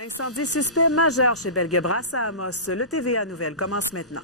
Incendie suspect majeur chez Belgebras à Amos. Le TVA Nouvelle commence maintenant.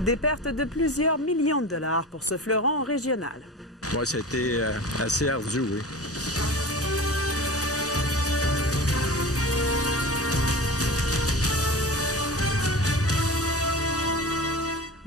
Des pertes de plusieurs millions de dollars pour ce fleuron régional. Moi, c'était euh, assez ardu, oui.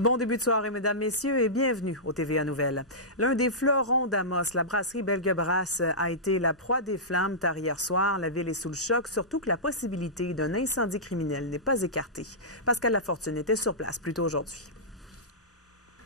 Bon début de soirée, mesdames, messieurs, et bienvenue au TVA Nouvelles. L'un des fleurons d'Amos, la brasserie Belgebras, a été la proie des flammes tard hier soir. La ville est sous le choc, surtout que la possibilité d'un incendie criminel n'est pas écartée. Pascal Lafortune était sur place plus tôt aujourd'hui.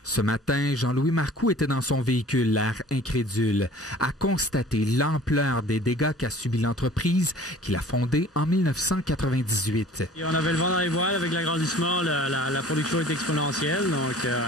Ce matin, Jean-Louis Marcoux était dans son véhicule, l'air incrédule, à constater l'ampleur des dégâts qu'a subi l'entreprise qu'il a fondée en 1998. on avait le vent dans les voiles avec l'agrandissement, la, production est exponentielle, donc euh,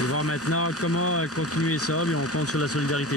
on va voir maintenant comment continuer ça, puis on compte sur la solidarité.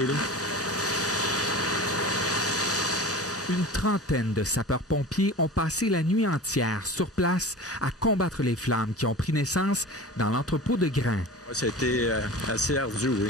Une trentaine de sapeurs-pompiers ont passé la nuit entière sur place à combattre les flammes qui ont pris naissance dans l'entrepôt de grains. C'était euh, assez ardu, oui.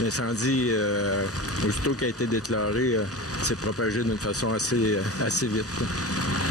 L'incendie, euh, aussitôt qu'il a été déclaré, euh, s'est propagé d'une façon assez, assez vite.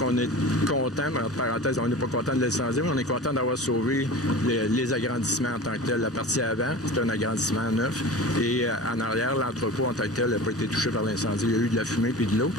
On est content, mais en parenthèse, on n'est pas content de l'incendie, mais on est content d'avoir sauvé les, agrandissements en tant que tel. La partie avant, c'est un agrandissement neuf. Et en arrière, l'entrepôt en tant que tel n'a pas été touché par l'incendie. Il y a eu de la fumée puis de l'eau.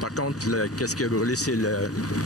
par contre, qu'est-ce qui a brûlé, c'est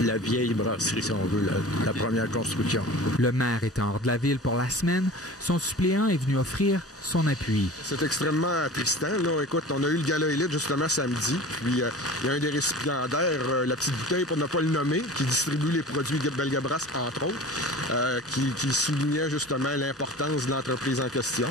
la vieille brasserie, si on veut, la, la première construction. Le maire est hors de la ville pour la semaine son suppléant est venu offrir son appui. C'est extrêmement attristant. Là. Écoute, on a eu le gala élite justement samedi. Puis euh, il y a un des récipiendaires, euh, la petite bouteille pour ne pas le nommer, qui distribue les produits Belgabras, entre autres, euh, qui, soulignait justement l'importance de l'entreprise en question.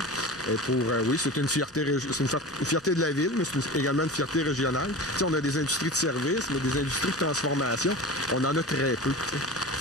Et pour, oui, c'est une fierté, c'est une, fierté de la ville, mais c'est également une fierté régionale. on a des industries de services, mais des industries de transformation, on en a très peu.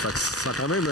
Ça a quand même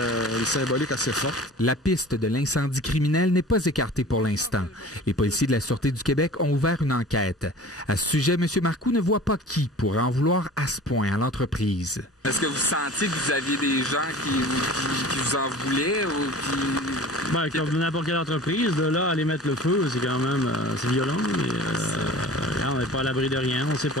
une symbolique assez forte. La piste de l'incendie criminel n'est pas écartée pour l'instant. Les policiers de la Sûreté du Québec ont ouvert une enquête. À ce sujet, M. Marcoux ne voit pas qui pourrait en vouloir à ce point à l'entreprise. Est-ce que vous sentiez que vous aviez des gens qui, vous en voulaient ou qui... Ben, comme n'importe quelle entreprise, de là, aller mettre le feu, c'est quand même euh, c'est violent. Mais, euh, n'est pas à l'abri de rien, on ne sait pas.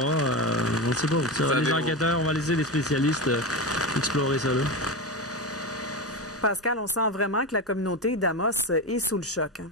Euh, on ne sait pas. les enquêteurs, on va laisser les spécialistes explorer ça. Là. Pascal, on sent vraiment que la communauté d'Amos est sous le choc. Hein.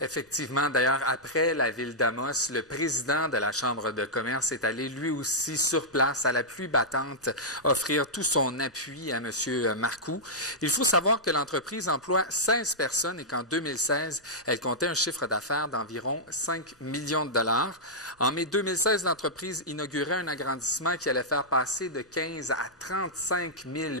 Effectivement, d'ailleurs, après la ville d'Amos, le président de la Chambre de commerce est allé lui aussi sur place à la pluie battante offrir tout son appui à M. Marcoux. Il faut savoir que l'entreprise emploie 16 personnes et qu'en 2016, elle comptait un chiffre d'affaires d'environ 5 millions de dollars. En mai 2016, l'entreprise inaugurait un agrandissement qui allait faire passer de 15 à 35 000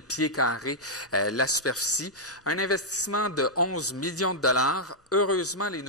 pieds carrés euh, la superficie. Un investissement de 11 millions de dollars. Heureusement, les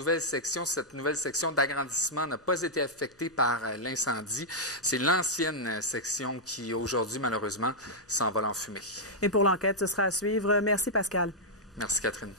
cette nouvelle section d'agrandissement n'a pas été affectée par euh, l'incendie. C'est l'ancienne section qui, aujourd'hui, malheureusement, s'envole en fumée. Et pour l'enquête, ce sera à suivre. Merci, Pascal. Merci, Catherine.